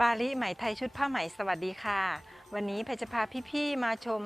ปาลิไหมไทยชุดผ้าไหมสวัสดีค่ะ วันนี้เพชรพาพี่ๆมาชม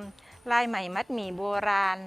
ลายไหมมัดหมี่โบราณ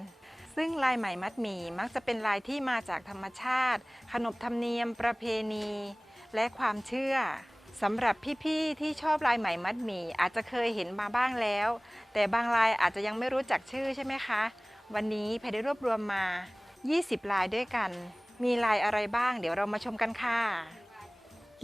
ซึ่งลายไหมมัดหมี่มักจะเป็นลายที่มาจากธรรมชาติ ขนบธรรมเนียมประเพณี และความเชื่อสำหรับพี่ๆที่ชอบลายไหมมัดหมี่อาจจะเคยเห็นมาบ้างแล้ว แต่บางลายอาจจะยังไม่รู้จักชื่อใช่ไหมคะ วันนี้เพชรได้รวบรวมมา 20 ลายด้วยกัน มีลายอะไรบ้าง เดี๋ยวเรามาชมกันค่ะ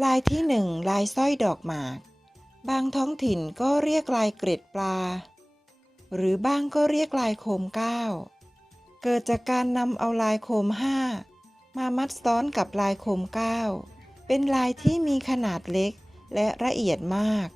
ลายที่หนึ่งลายสร้อยดอกหมาก บางท้องถิ่นก็เรียกลายเกร็ดปลา หรือบ้างก็เรียกลายโคมเก้าเกิดจากการนำเอาลายโคมห้ามามัดซ้อนกับลายโคมเก้าเป็นลายที่มีขนาดเล็กและละเอียดมาก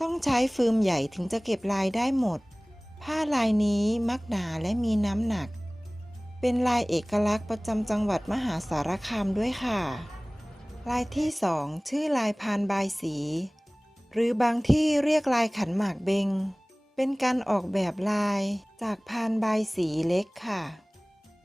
ต้องใช้ฟืมใหญ่ถึงจะเก็บลายได้หมด ผ้าลายนี้มักหนาและมีน้ำหนัก เป็นลายเอกลักษณ์ประจำจังหวัดมหาสารคามด้วยค่ะ ลายที่สองชื่อลายพานบายสี หรือบางที่เรียกลายขันหมากเบง เป็นการออกแบบลายจากพานบายสีเล็กค่ะ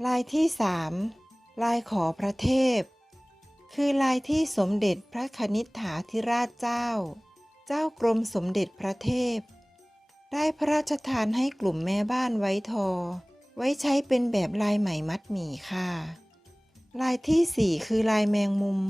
ลายที่สามลายขอพระเทพ คือลายที่สมเด็จพระคณิษฐาธิราชเจ้า เจ้ากรมสมเด็จพระเทพ ได้พระราชทานให้กลุ่มแม่บ้านไว้ทอ ไว้ใช้เป็นแบบลายไหมมัดหมี่ค่ะ ลายที่สี่คือลายแมงมุม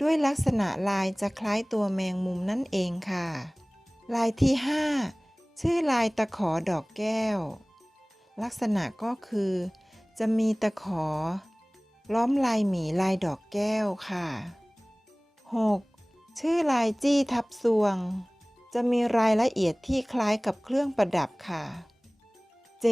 ด้วยลักษณะลายจะคล้ายตัวแมงมุมนั่นเองค่ะ ลายที่ 5 ชื่อลายตะขอดอกแก้ว ลักษณะก็คือ จะมีตะขอ ล้อมลายหมีลายดอกแก้วค่ะ 6. ชื่อลายจี้ทับซวง จะมีรายละเอียดที่คล้ายกับเครื่องประดับค่ะ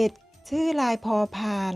7. ชื่อลายพอพาน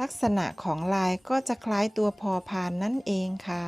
ลักษณะของลายก็จะคล้ายตัวพอพานนั่นเองค่ะ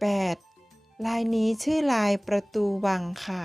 8. ลายนี้ชื่อลายประตูวังค่ะ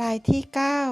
ลายที่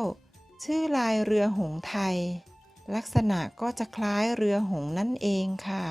9 ชื่อลายเรือหงส์ไทย ลักษณะก็จะคล้ายเรือหงส์นั่นเองค่ะ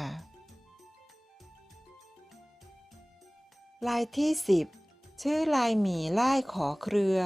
ลายที่ 10 ชื่อลายหมีไล่ขอเครือ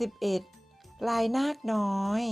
11. ลายนาคน้อย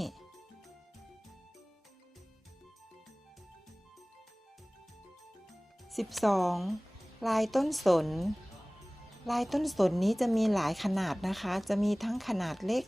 12. ลายต้นสน ลายต้นสนนี้จะมีหลายขนาดนะคะ จะมีทั้งขนาดเล็ก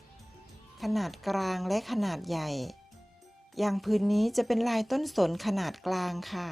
ขนาดกลางและขนาดใหญ่ อย่างพื้นนี้จะเป็นลายต้นสนขนาดกลางค่ะ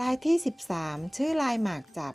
ลายที่ 13 ชื่อลายหมากจับ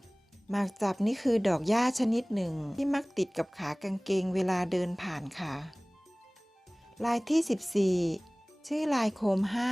หมากจับนี่คือดอกหญ้าชนิดหนึ่งที่มักติดกับขากางเกงเวลาเดินผ่านค่ะ ลายที่ 14 ชื่อลายโคมห้า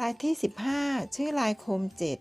ลายที่ 15 ชื่อลายโคมเจ็ด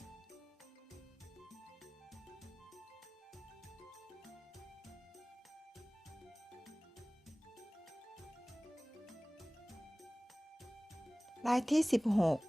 ลายที่ 16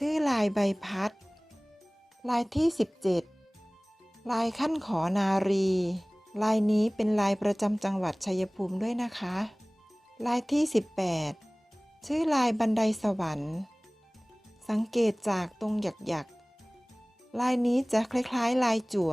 ชื่อลายใบพัด ลายที่ 17 ลายขั้นขอนารี ลายนี้เป็นลายประจำจังหวัดชัยภูมิด้วยนะคะ ลายที่ 18 ชื่อลายบันไดสวรรค์ สังเกตจากตรงหยักหยักๆลายนี้จะคล้ายๆ ลายจั่ว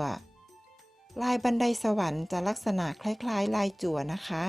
ลายบันไดสวรรค์จะลักษณะคล้ายๆ ลายจั่วนะคะ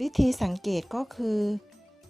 วิธีสังเกตก็คือ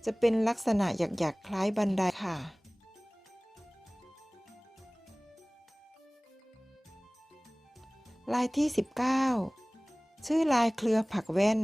จะเป็นลักษณะหยักๆ คล้ายบันไดค่ะ ลายที่ 19 ชื่อลายเครือผักแว่น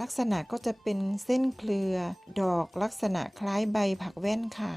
ลักษณะก็จะเป็นเส้นเครือ ดอกลักษณะคล้ายใบผักแว่นค่ะ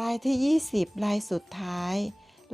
ลายที่ 20 ลายสุดท้าย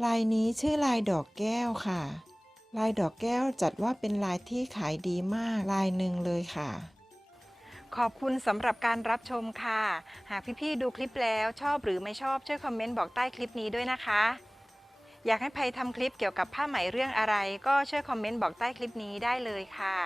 ลายนี้ชื่อลายดอกแก้วค่ะ ลายดอกแก้วจัดว่าเป็นลายที่ขายดีมากลายหนึ่งเลยค่ะขอบคุณสำหรับการรับชมค่ะ หากพี่ๆดูคลิปแล้วชอบหรือไม่ชอบช่วยคอมเมนต์บอกใต้คลิปนี้ด้วยนะคะ อยากให้ภัยทำคลิปเกี่ยวกับผ้าไหมเรื่องอะไร ก็ช่วยคอมเมนต์บอกใต้คลิปนี้ได้เลยค่ะ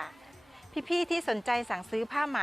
พี่ๆที่สนใจสั่งซื้อผ้าไหม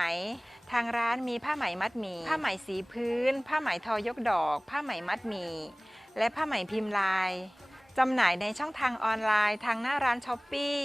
ทางร้านมีผ้าไหมมัดหมี่ผ้าไหมสีพื้น ผ้าไหมทอยกดอก ผ้าไหมมัดหมี่และผ้าไหมพิมพ์ลายจำหน่ายในช่องทางออนไลน์ ทางหน้าร้านช้อปปี้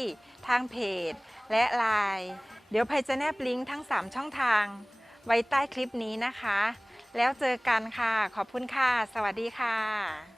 ทางเพจ และไลน์เดี๋ยวภัยจะแนบลิงก์ทั้ง 3 ช่องทาง ไว้ใต้คลิปนี้นะคะ แล้วเจอกันค่ะ ขอบคุณค่ะ สวัสดีค่ะ